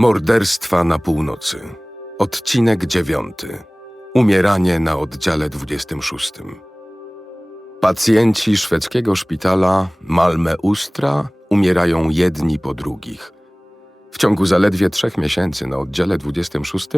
Morderstwa na północy. Odcinek dziewiąty. Umieranie na oddziale 26. Pacjenci szwedzkiego szpitala Malmö Ustra umierają jedni po drugich. W ciągu zaledwie trzech miesięcy na oddziale 26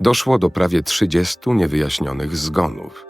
doszło do prawie 30 niewyjaśnionych zgonów.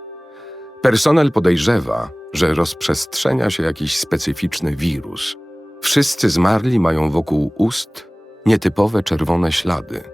Personel podejrzewa, że rozprzestrzenia się jakiś specyficzny wirus. Wszyscy zmarli mają wokół ust nietypowe czerwone ślady.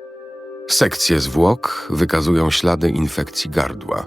Sekcje zwłok wykazują ślady infekcji gardła,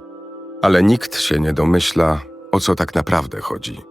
ale nikt się nie domyśla, o co tak naprawdę chodzi.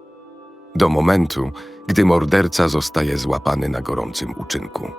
Do momentu, gdy morderca zostaje złapany na gorącym uczynku.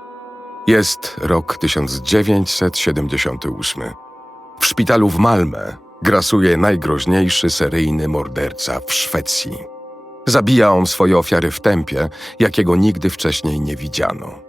Jest rok 1978. W szpitalu w Malmö grasuje najgroźniejszy seryjny morderca w Szwecji. Zabija on swoje ofiary w tempie, jakiego nigdy wcześniej nie widziano.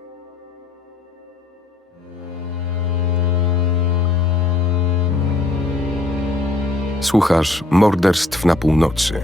Słuchasz Morderstw na północy.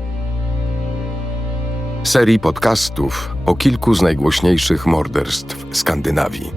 Serii podcastów o kilku z najgłośniejszych morderstw Skandynawii.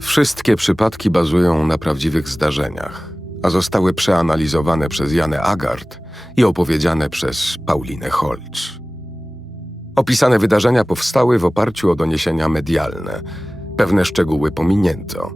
Wszystkie przypadki bazują na prawdziwych zdarzeniach, a zostały przeanalizowane przez Janę Agard i opowiedziane przez Paulinę Holz. Opisane wydarzenia powstały w oparciu o doniesienia medialne. Pewne szczegóły pominięto.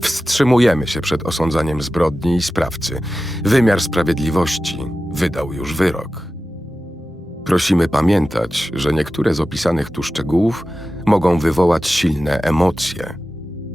Wstrzymujemy się przed osądzaniem zbrodni i sprawcy. Wymiar sprawiedliwości wydał już wyrok. Prosimy pamiętać, że niektóre z opisanych tu szczegółów mogą wywołać silne emocje,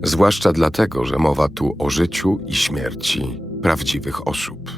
zwłaszcza dlatego, że mowa tu o życiu i śmierci prawdziwych osób.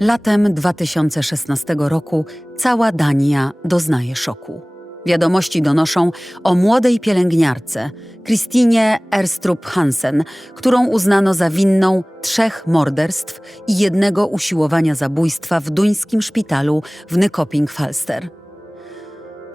Latem 2016 roku cała Dania doznaje szoku. Wiadomości donoszą o młodej pielęgniarce, Kristinie Erstrup Hansen, którą uznano za winną trzech morderstw i jednego usiłowania zabójstwa w duńskim szpitalu w Nykoping Falster.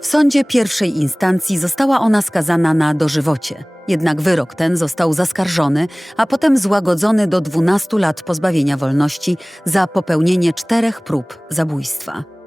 W sądzie pierwszej instancji została ona skazana na dożywocie, jednak wyrok ten został zaskarżony, a potem złagodzony do 12 lat pozbawienia wolności za popełnienie czterech prób zabójstwa.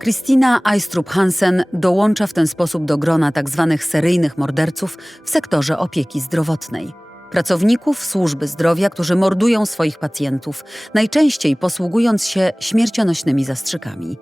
Kristina Aistrup Hansen dołącza w ten sposób do grona tzw. seryjnych morderców w sektorze opieki zdrowotnej. Pracowników służby zdrowia, którzy mordują swoich pacjentów, najczęściej posługując się śmiercionośnymi zastrzykami.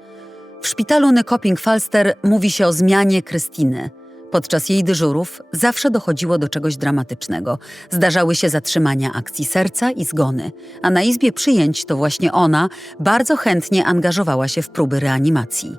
W szpitalu Nykoping Falster mówi się o zmianie Krystyny. Podczas jej dyżurów zawsze dochodziło do czegoś dramatycznego. Zdarzały się zatrzymania akcji serca i zgony, a na izbie przyjęć to właśnie ona bardzo chętnie angażowała się w próby reanimacji.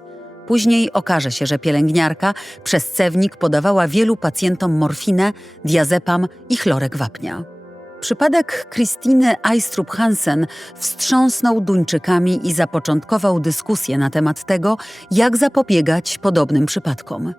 Później okaże się, że pielęgniarka przez cewnik podawała wielu pacjentom morfinę, diazepam i chlorek wapnia. Przypadek Krystyny Aistrup Hansen wstrząsnął Duńczykami i zapoczątkował dyskusję na temat tego, jak zapobiegać podobnym przypadkom.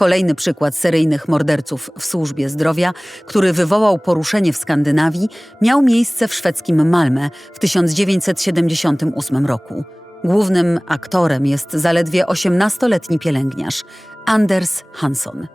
Kolejny przykład seryjnych morderców w służbie zdrowia, który wywołał poruszenie w Skandynawii, miał miejsce w szwedzkim Malmö w 1978 roku. Głównym aktorem jest zaledwie 18-letni pielęgniarz Anders Hansson.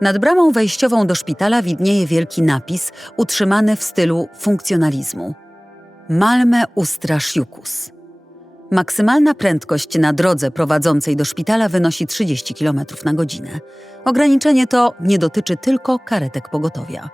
Nad bramą wejściową do szpitala widnieje wielki napis utrzymany w stylu funkcjonalizmu. Malmö Ustra Sjukus. Maksymalna prędkość na drodze prowadzącej do szpitala wynosi 30 km na godzinę. Ograniczenie to nie dotyczy tylko karetek pogotowia.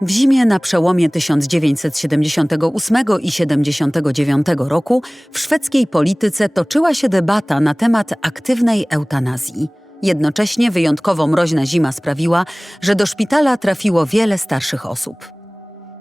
W zimie na przełomie 1978 i 79 roku w szwedzkiej polityce toczyła się debata na temat aktywnej eutanazji. Jednocześnie wyjątkowo mroźna zima sprawiła, że do szpitala trafiło wiele starszych osób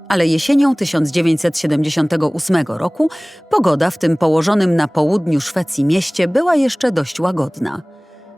ale jesienią 1978 roku pogoda w tym położonym na południu Szwecji mieście była jeszcze dość łagodna.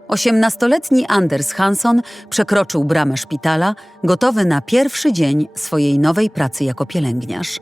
Osiemnastoletni Anders Hansson przekroczył bramę szpitala, gotowy na pierwszy dzień swojej nowej pracy jako pielęgniarz.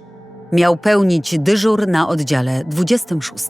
Miał pełnić dyżur na oddziale 26.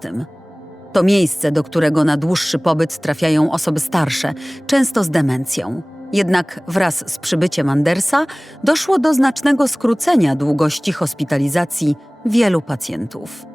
To miejsce, do którego na dłuższy pobyt trafiają osoby starsze, często z demencją. Jednak wraz z przybyciem Andersa doszło do znacznego skrócenia długości hospitalizacji wielu pacjentów.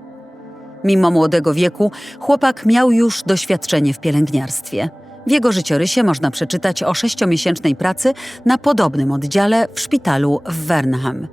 Mimo młodego wieku, chłopak miał już doświadczenie w pielęgniarstwie. W jego życiorysie można przeczytać o sześciomiesięcznej pracy na podobnym oddziale w szpitalu w Wernham.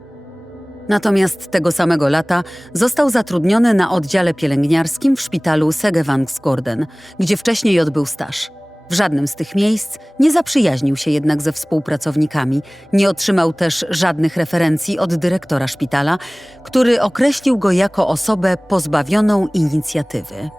Natomiast tego samego lata został zatrudniony na oddziale pielęgniarskim w szpitalu Segevangsgården, gdzie wcześniej odbył staż. W żadnym z tych miejsc nie zaprzyjaźnił się jednak ze współpracownikami, nie otrzymał też żadnych referencji od dyrektora szpitala, który określił go jako osobę pozbawioną inicjatywy.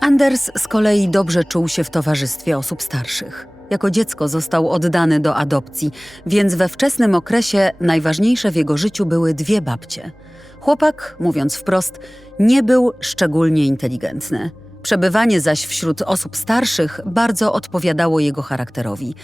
Anders z kolei dobrze czuł się w towarzystwie osób starszych. Jako dziecko został oddany do adopcji, więc we wczesnym okresie najważniejsze w jego życiu były dwie babcie. Chłopak, mówiąc wprost, nie był szczególnie inteligentny. Przebywanie zaś wśród osób starszych bardzo odpowiadało jego charakterowi.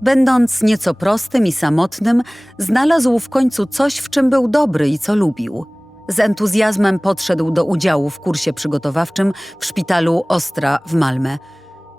Będąc nieco prostym i samotnym, znalazł w końcu coś, w czym był dobry i co lubił. Z entuzjazmem podszedł do udziału w kursie przygotowawczym w szpitalu Ostra w Malmę.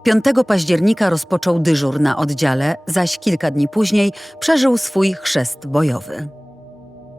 5 października rozpoczął dyżur na oddziale, zaś kilka dni później przeżył swój chrzest bojowy.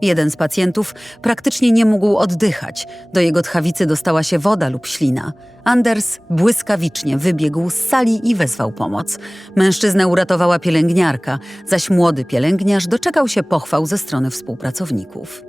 Jeden z pacjentów praktycznie nie mógł oddychać. Do jego tchawicy dostała się woda lub ślina. Anders błyskawicznie wybiegł z sali i wezwał pomoc. Mężczyznę uratowała pielęgniarka, zaś młody pielęgniarz doczekał się pochwał ze strony współpracowników.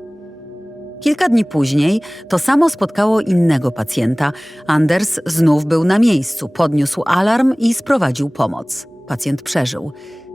Kilka dni później to samo spotkało innego pacjenta. Anders znów był na miejscu, podniósł alarm i sprowadził pomoc. Pacjent przeżył.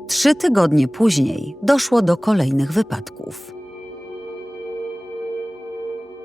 Trzy tygodnie później doszło do kolejnych wypadków.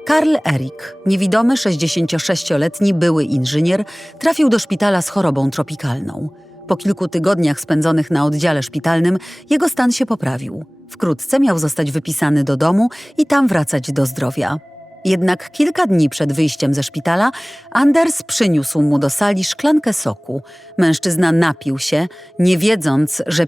Karl Erik, niewidomy 66-letni były inżynier, trafił do szpitala z chorobą tropikalną. Po kilku tygodniach spędzonych na oddziale szpitalnym jego stan się poprawił. Wkrótce miał zostać wypisany do domu i tam wracać do zdrowia. Jednak kilka dni przed wyjściem ze szpitala Anders przyniósł mu do sali szklankę soku. Mężczyzna napił się, nie wiedząc, że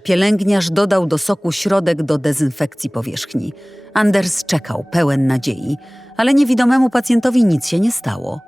pielęgniarz dodał do soku środek do dezynfekcji powierzchni. Anders czekał, pełen nadziei, ale niewidomemu pacjentowi nic się nie stało.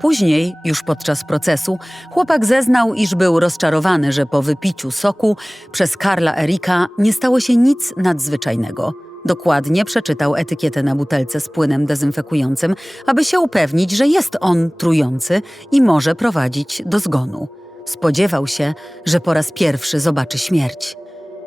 Później, już podczas procesu, chłopak zeznał, iż był rozczarowany, że po wypiciu soku przez Karla Erika nie stało się nic nadzwyczajnego. Dokładnie przeczytał etykietę na butelce z płynem dezynfekującym, aby się upewnić, że jest on trujący i może prowadzić do zgonu. Spodziewał się, że po raz pierwszy zobaczy śmierć.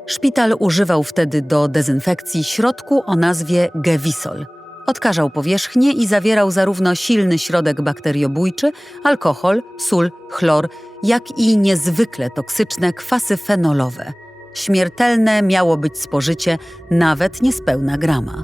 Szpital używał wtedy do dezynfekcji środku o nazwie Gewisol. Odkażał powierzchnię i zawierał zarówno silny środek bakteriobójczy, alkohol, sól, chlor, jak i niezwykle toksyczne kwasy fenolowe. Śmiertelne miało być spożycie nawet niespełna grama.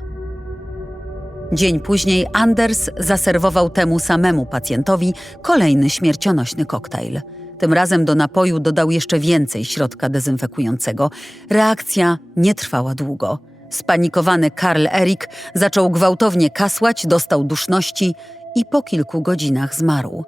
Dzień później Anders zaserwował temu samemu pacjentowi kolejny śmiercionośny koktajl. Tym razem do napoju dodał jeszcze więcej środka dezynfekującego. Reakcja nie trwała długo. Spanikowany Karl Erik zaczął gwałtownie kasłać, dostał duszności i po kilku godzinach zmarł.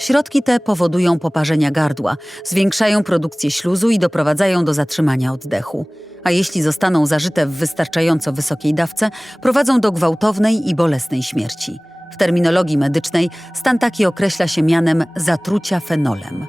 Środki te powodują poparzenia gardła, zwiększają produkcję śluzu i doprowadzają do zatrzymania oddechu. A jeśli zostaną zażyte w wystarczająco wysokiej dawce, prowadzą do gwałtownej i bolesnej śmierci. W terminologii medycznej stan taki określa się mianem zatrucia fenolem.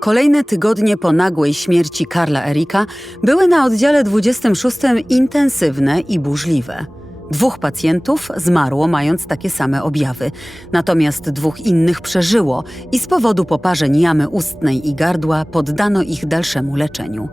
Kolejne tygodnie po nagłej śmierci Karla Erika były na oddziale 26 intensywne i burzliwe. Dwóch pacjentów zmarło mając takie same objawy, natomiast dwóch innych przeżyło i z powodu poparzeń jamy ustnej i gardła poddano ich dalszemu leczeniu.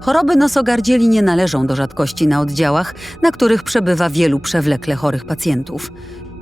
Choroby nosogardzieli nie należą do rzadkości na oddziałach, na których przebywa wielu przewlekle chorych pacjentów.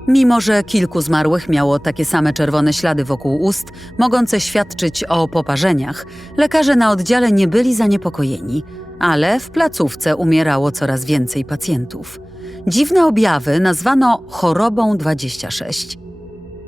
Mimo, że kilku zmarłych miało takie same czerwone ślady wokół ust, mogące świadczyć o poparzeniach, lekarze na oddziale nie byli zaniepokojeni, ale w placówce umierało coraz więcej pacjentów. Dziwne objawy nazwano chorobą 26.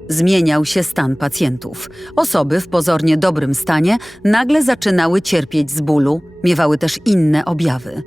Zmieniał się stan pacjentów. Osoby w pozornie dobrym stanie nagle zaczynały cierpieć z bólu, miewały też inne objawy.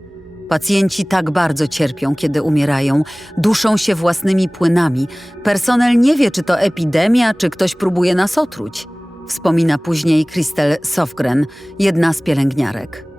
Pacjenci tak bardzo cierpią, kiedy umierają, duszą się własnymi płynami. Personel nie wie, czy to epidemia, czy ktoś próbuje nas otruć. Wspomina później Kristel Sofgren, jedna z pielęgniarek.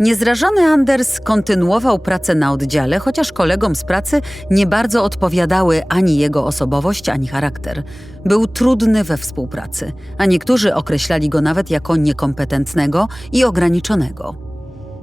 Niezrażony Anders kontynuował pracę na oddziale, chociaż kolegom z pracy nie bardzo odpowiadały ani jego osobowość, ani charakter. Był trudny we współpracy, a niektórzy określali go nawet jako niekompetentnego i ograniczonego.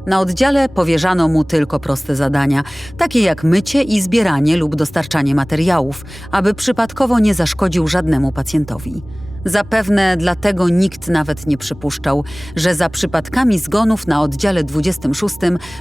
Na oddziale powierzano mu tylko proste zadania, takie jak mycie i zbieranie lub dostarczanie materiałów, aby przypadkowo nie zaszkodził żadnemu pacjentowi. Zapewne dlatego nikt nawet nie przypuszczał, że za przypadkami zgonów na oddziale 26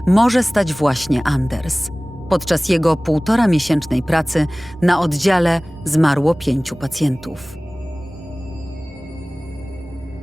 może stać właśnie Anders. Podczas jego półtora miesięcznej pracy na oddziale zmarło pięciu pacjentów.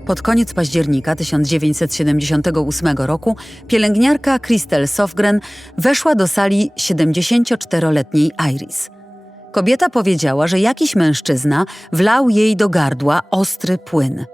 Pod koniec października 1978 roku pielęgniarka Christel Sofgren weszła do sali 74-letniej Iris. Kobieta powiedziała, że jakiś mężczyzna wlał jej do gardła ostry płyn.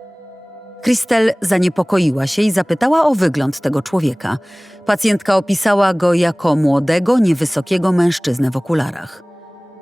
Christel zaniepokoiła się i zapytała o wygląd tego człowieka. Pacjentka opisała go jako młodego, niewysokiego mężczyznę w okularach.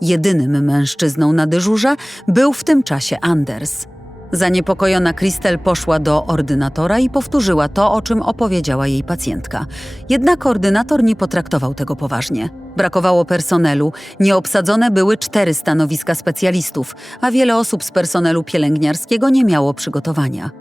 Jedynym mężczyzną na dyżurze był w tym czasie Anders. Zaniepokojona Christel poszła do ordynatora i powtórzyła to, o czym opowiedziała jej pacjentka. Jednak ordynator nie potraktował tego poważnie. Brakowało personelu, nieobsadzone były cztery stanowiska specjalistów, a wiele osób z personelu pielęgniarskiego nie miało przygotowania.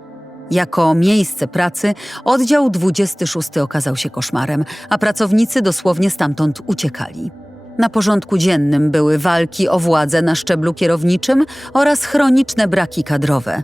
Jako miejsce pracy oddział 26 okazał się koszmarem, a pracownicy dosłownie stamtąd uciekali. Na porządku dziennym były walki o władzę na szczeblu kierowniczym oraz chroniczne braki kadrowe.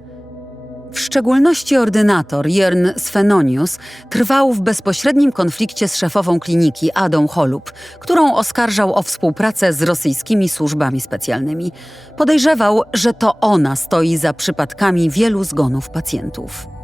W szczególności ordynator Jörn Svenonius trwał w bezpośrednim konflikcie z szefową kliniki Adą Holub, którą oskarżał o współpracę z rosyjskimi służbami specjalnymi. Podejrzewał, że to ona stoi za przypadkami wielu zgonów pacjentów.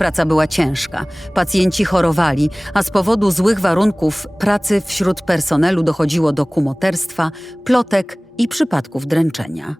Praca była ciężka, pacjenci chorowali, a z powodu złych warunków pracy wśród personelu dochodziło do kumoterstwa, plotek i przypadków dręczenia.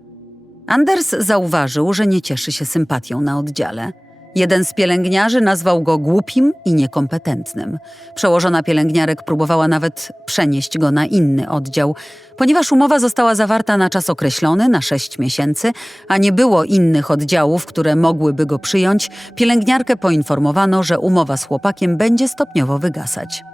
Anders zauważył, że nie cieszy się sympatią na oddziale. Jeden z pielęgniarzy nazwał go głupim i niekompetentnym. Przełożona pielęgniarek próbowała nawet przenieść go na inny oddział. Ponieważ umowa została zawarta na czas określony, na sześć miesięcy, a nie było innych oddziałów, które mogłyby go przyjąć, pielęgniarkę poinformowano, że umowa z chłopakiem będzie stopniowo wygasać.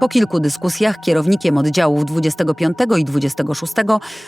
Po kilku dyskusjach kierownikiem oddziałów 25 i 26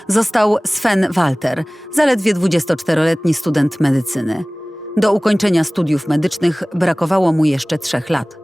został Sven Walter, zaledwie 24-letni student medycyny. Do ukończenia studiów medycznych brakowało mu jeszcze trzech lat.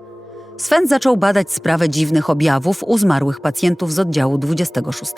Sven zaczął badać sprawę dziwnych objawów u zmarłych pacjentów z oddziału 26.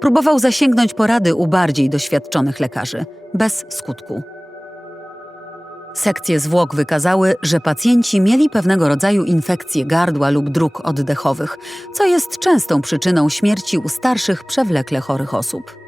Próbował zasięgnąć porady u bardziej doświadczonych lekarzy, bez skutku. Sekcje zwłok wykazały, że pacjenci mieli pewnego rodzaju infekcje gardła lub dróg oddechowych, co jest częstą przyczyną śmierci u starszych, przewlekle chorych osób.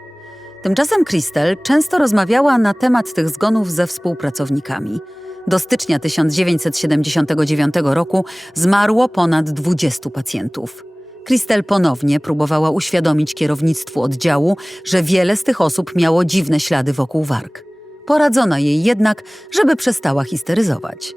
Tymczasem Christel często rozmawiała na temat tych zgonów ze współpracownikami. Do stycznia 1979 roku zmarło ponad 20 pacjentów. Christel ponownie próbowała uświadomić kierownictwu oddziału, że wiele z tych osób miało dziwne ślady wokół warg. Poradzono jej jednak, żeby przestała histeryzować.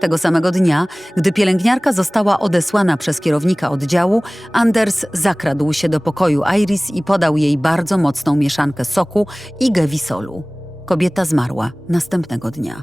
Tego samego dnia, gdy pielęgniarka została odesłana przez kierownika oddziału, Anders zakradł się do pokoju Iris i podał jej bardzo mocną mieszankę soku i gewisolu. Kobieta zmarła następnego dnia.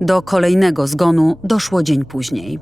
Do kolejnego zgonu doszło dzień później.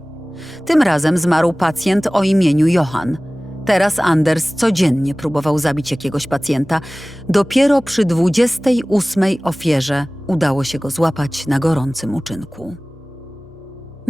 Tym razem zmarł pacjent o imieniu Johan. Teraz Anders codziennie próbował zabić jakiegoś pacjenta. Dopiero przy 28 ofierze udało się go złapać na gorącym uczynku.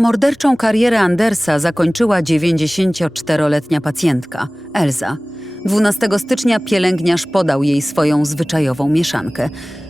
Morderczą karierę Andersa zakończyła 94-letnia pacjentka, Elza. 12 stycznia pielęgniarz podał jej swoją zwyczajową mieszankę.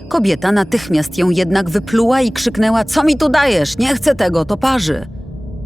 Kobieta natychmiast ją jednak wypluła i krzyknęła: Co mi tu dajesz? Nie chcę tego, to parzy.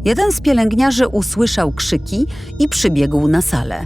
Jeden z pielęgniarzy usłyszał krzyki i przybiegł na salę.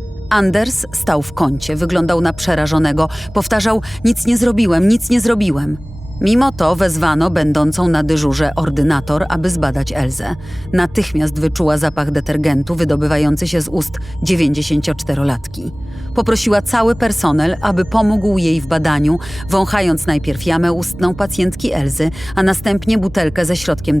Anders stał w kącie, wyglądał na przerażonego, powtarzał: Nic nie zrobiłem, nic nie zrobiłem. Mimo to wezwano będącą na dyżurze ordynator, aby zbadać Elzę. Natychmiast wyczuła zapach detergentu wydobywający się z ust 94-latki. Poprosiła cały personel, aby pomógł jej w badaniu, wąchając najpierw jamę ustną pacjentki Elzy, a następnie butelkę ze środkiem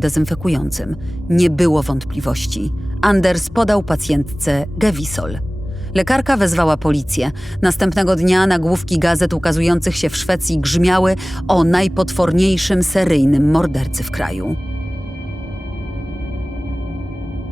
dezynfekującym. Nie było wątpliwości. Anders podał pacjentce Gewisol. Lekarka wezwała policję. Następnego dnia nagłówki gazet ukazujących się w Szwecji grzmiały o najpotworniejszym seryjnym mordercy w kraju.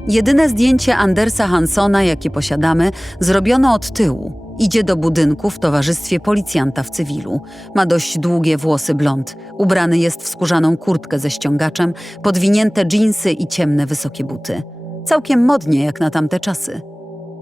Jedyne zdjęcie Andersa Hansona, jakie posiadamy, zrobiono od tyłu. Idzie do budynku w towarzystwie policjanta w cywilu. Ma dość długie włosy blond. Ubrany jest w skórzaną kurtkę ze ściągaczem, podwinięte dżinsy i ciemne wysokie buty. Całkiem modnie jak na tamte czasy.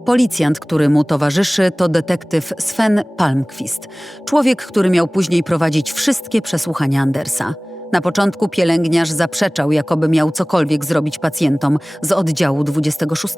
Policjant, który mu towarzyszy, to detektyw Sven Palmqvist, człowiek, który miał później prowadzić wszystkie przesłuchania Andersa. Na początku pielęgniarz zaprzeczał, jakoby miał cokolwiek zrobić pacjentom z oddziału 26.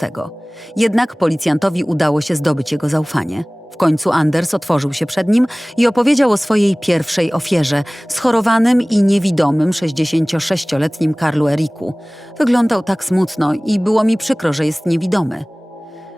Jednak policjantowi udało się zdobyć jego zaufanie. W końcu Anders otworzył się przed nim i opowiedział o swojej pierwszej ofierze, schorowanym i niewidomym 66-letnim Karlu Eriku. Wyglądał tak smutno i było mi przykro, że jest niewidomy.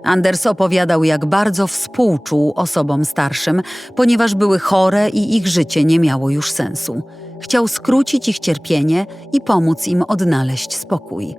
Anders opowiadał, jak bardzo współczuł osobom starszym, ponieważ były chore i ich życie nie miało już sensu. Chciał skrócić ich cierpienie i pomóc im odnaleźć spokój.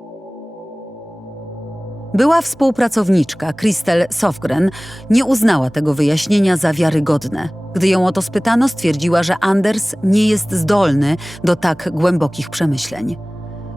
Była współpracowniczka, Kristel Sofgren, nie uznała tego wyjaśnienia za wiarygodne. Gdy ją o to spytano, stwierdziła, że Anders nie jest zdolny do tak głębokich przemyśleń.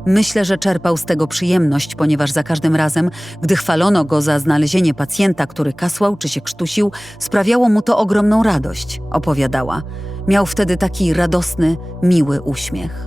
Myślę, że czerpał z tego przyjemność, ponieważ za każdym razem, gdy chwalono go za znalezienie pacjenta, który kasłał czy się krztusił, sprawiało mu to ogromną radość, opowiadała. Miał wtedy taki radosny, miły uśmiech.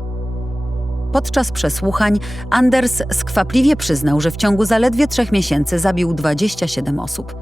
Podczas przesłuchań Anders skwapliwie przyznał, że w ciągu zaledwie trzech miesięcy zabił 27 osób.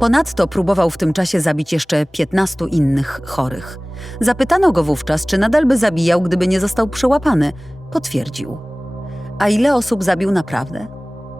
Ponadto próbował w tym czasie zabić jeszcze 15 innych chorych. Zapytano go wówczas, czy nadal by zabijał, gdyby nie został przyłapany. Potwierdził. A ile osób zabił naprawdę?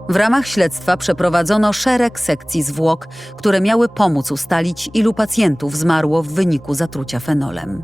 W ramach śledztwa przeprowadzono szereg sekcji zwłok, które miały pomóc ustalić, ilu pacjentów zmarło w wyniku zatrucia fenolem.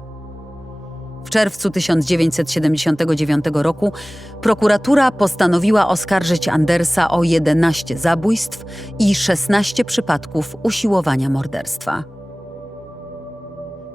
W czerwcu 1979 roku prokuratura postanowiła oskarżyć Andersa o 11 zabójstw i 16 przypadków usiłowania morderstwa.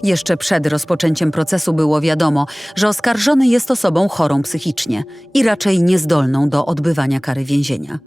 Jeszcze przed rozpoczęciem procesu było wiadomo, że oskarżony jest osobą chorą psychicznie i raczej niezdolną do odbywania kary więzienia.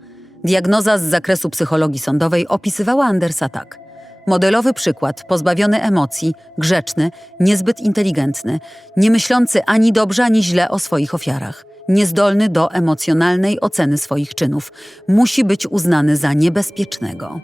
Diagnoza z zakresu psychologii sądowej opisywała Andersa tak. Modelowy przykład, pozbawiony emocji, grzeczny, niezbyt inteligentny, nie myślący ani dobrze, ani źle o swoich ofiarach, niezdolny do emocjonalnej oceny swoich czynów, musi być uznany za niebezpiecznego.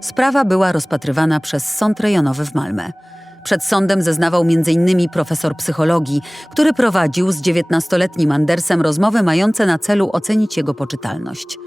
Sprawa była rozpatrywana przez sąd rejonowy w Malmę. Przed sądem zeznawał m.in. profesor psychologii, który prowadził z 19-letnim Andersem rozmowy mające na celu ocenić jego poczytalność.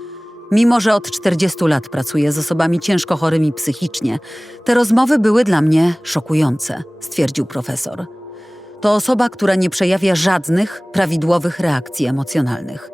Mimo, że od 40 lat pracuję z osobami ciężko chorymi psychicznie, te rozmowy były dla mnie szokujące, stwierdził profesor. To osoba, która nie przejawia żadnych prawidłowych reakcji emocjonalnych.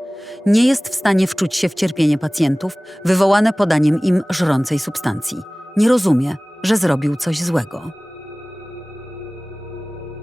Nie jest w stanie wczuć się w cierpienie pacjentów wywołane podaniem im żrącej substancji. Nie rozumie, że zrobił coś złego.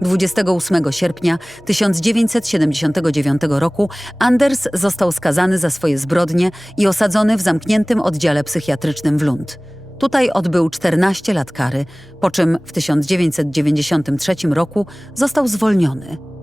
28 sierpnia 1979 roku Anders został skazany za swoje zbrodnie i osadzony w zamkniętym oddziale psychiatrycznym w Lund. Tutaj odbył 14 lat kary, po czym w 1993 roku został zwolniony.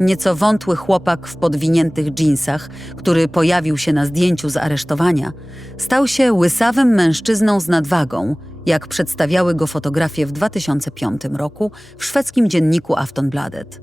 Nieco wątły chłopak w podwiniętych dżinsach, który pojawił się na zdjęciu z aresztowania, stał się łysawym mężczyzną z nadwagą, jak przedstawiały go fotografie w 2005 roku w szwedzkim dzienniku Aftonbladet.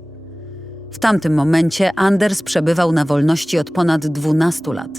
W tamtym momencie Anders przebywał na wolności od ponad 12 lat.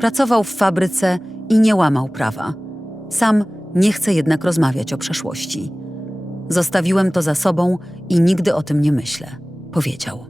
Pracował w fabryce i nie łamał prawa. Sam nie chce jednak rozmawiać o przeszłości. Zostawiłem to za sobą i nigdy o tym nie myślę, powiedział.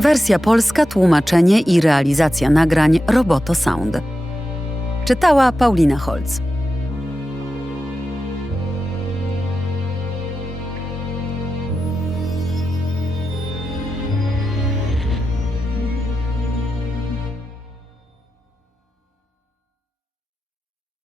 Wersja polska, tłumaczenie i realizacja nagrań Roboto Sound. Czytała Paulina Holz.